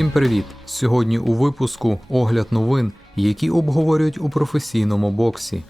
Всім привіт! Сьогодні у випуску огляд новин, які обговорюють у професійному боксі.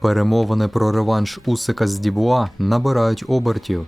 Перемовини про реванш Усика з Дібуа набирають обертів.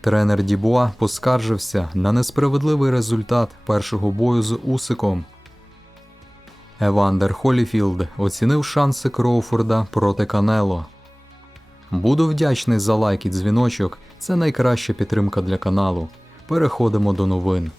Тренер Дібуа поскаржився на несправедливий результат першого бою з Усиком. Евандер Холіфілд оцінив шанси Кроуфорда проти Канело. Буду вдячний за лайк і дзвіночок. Це найкраща підтримка для каналу. Переходимо до новин.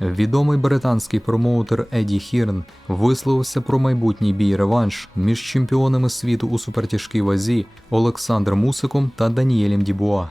Відомий британський промоутер Еді Хірн висловився про майбутній бій реванш між чемпіонами світу у супертяжкій вазі Олександром Усиком та Даніелем Дібуа.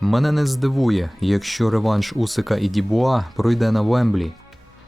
Мене не здивує, якщо реванш Усика і Дібуа пройде на Вемблі.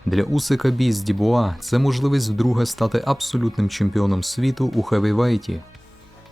Для Усика бій з Дібуа це можливість вдруге стати абсолютним чемпіоном світу у хевівейті.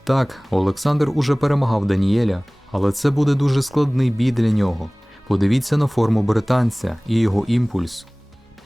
Так, Олександр уже перемагав Даніеля, але це буде дуже складний бій для нього. Подивіться на форму британця і його імпульс.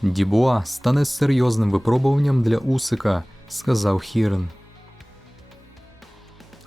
Дібуа стане серйозним випробуванням для Усика, сказав Хірн.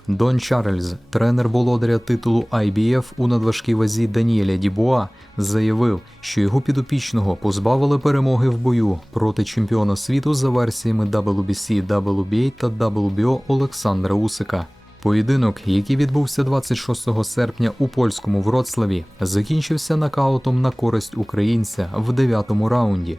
Дон Чарльз, тренер володаря титулу IBF у надважкій вазі Даніеля Дібуа, заявив, що його підопічного позбавили перемоги в бою проти чемпіона світу за версіями WBC, WBA та WBO Олександра Усика. Поєдинок, який відбувся 26 серпня у польському Вроцлаві, закінчився нокаутом на користь українця в дев'ятому раунді.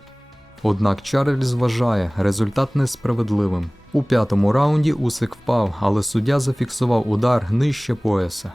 Однак Чарльз вважає результат несправедливим. У п'ятому раунді Усик впав, але суддя зафіксував удар нижче пояса.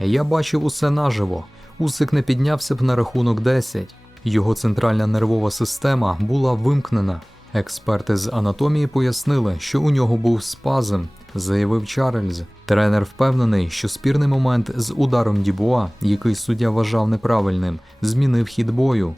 Я бачив усе наживо. Усик не піднявся б на рахунок 10. Його центральна нервова система була вимкнена. Експерти з анатомії пояснили, що у нього був спазм, заявив Чарльз. Тренер впевнений, що спірний момент з ударом Дібуа, який суддя вважав неправильним, змінив хід бою.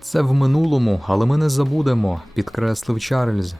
Це в минулому, але ми не забудемо, підкреслив Чарльз.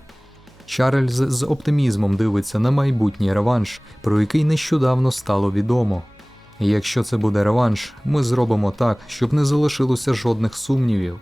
Чарльз з оптимізмом дивиться на майбутній реванш, про який нещодавно стало відомо. Якщо це буде реванш, ми зробимо так, щоб не залишилося жодних сумнівів.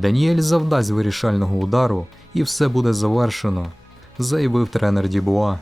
Даніель завдасть вирішального удару, і все буде завершено, заявив тренер Дібуа.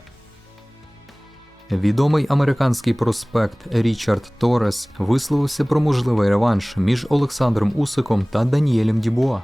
Відомий американський проспект Річард Торрес висловився про можливий реванш між Олександром Усиком та Даніелем Дібуа.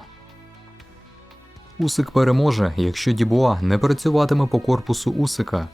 Усик переможе, якщо Дібуа не працюватиме по корпусу Усика.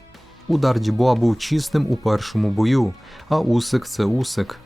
Удар Дібуа був чистим у першому бою, а Усик це Усик.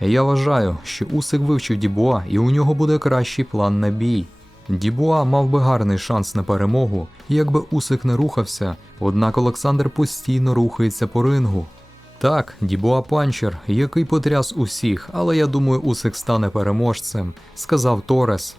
Я вважаю, що Усик вивчив Дібуа і у нього буде кращий план на бій. Дібуа мав би гарний шанс на перемогу, якби Усик не рухався, однак Олександр постійно рухається по рингу. Так, Дібуа панчер, який потряс усіх, але я думаю, Усик стане переможцем, сказав Торес.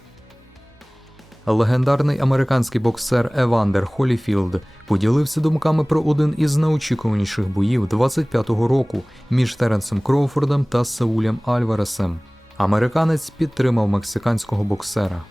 Легендарний американський боксер Евандер Холіфілд поділився думками про один із найочікуваніших боїв 25-го року між Теренсом Кроуфордом та Саулем Альваресом. Американець підтримав мексиканського боксера.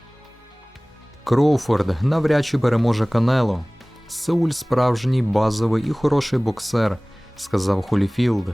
Кроуфорд навряд чи переможе Канело. Сауль справжній базовий і хороший боксер, сказав Холіфілд.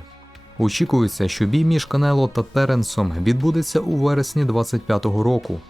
Очікується, що бій між Канело та Теренсом відбудеться у вересні 25-го року.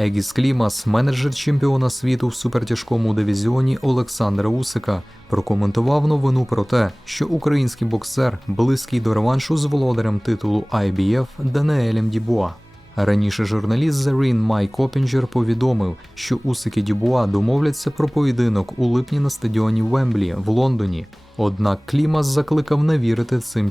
Егіс Клімас, менеджер чемпіона світу в супертяжкому дивізіоні Олександра Усика, прокоментував новину про те, що український боксер близький до реваншу з володарем титулу IBF Даниелем Дібуа. Раніше журналіст The Ring Май Копінджер повідомив, що Усик і Дюбуа домовляться про поєдинок у липні на стадіоні Вемблі в Лондоні. Однак Клімас закликав не вірити цим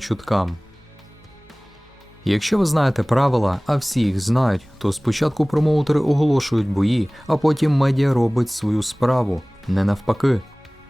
чуткам. Якщо ви знаєте правила, а всі їх знають, то спочатку промоутери оголошують бої, а потім медіа робить свою справу, не навпаки.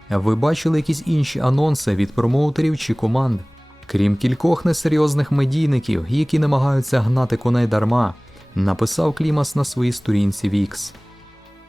Ви бачили якісь інші анонси від промоутерів чи команд? Крім кількох несерйозних медійників, які намагаються гнати коней дарма, написав Клімас на своїй сторінці Вікс.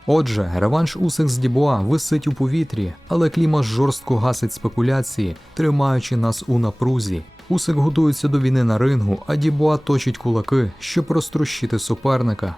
Отже, реванш Усик з Дібуа висить у повітрі, але Клімас жорстко гасить спекуляції, тримаючи нас у напрузі. Усик готується до війни на рингу, а Дібуа точить кулаки, щоб розтрощити суперника.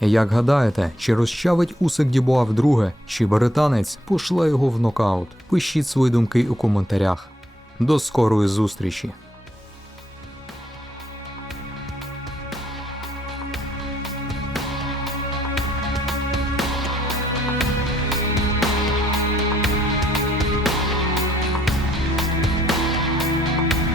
Як гадаєте, чи розчавить Усик Дібуа вдруге, чи британець пошле його в нокаут? Пишіть свої думки у коментарях. До скорої зустрічі!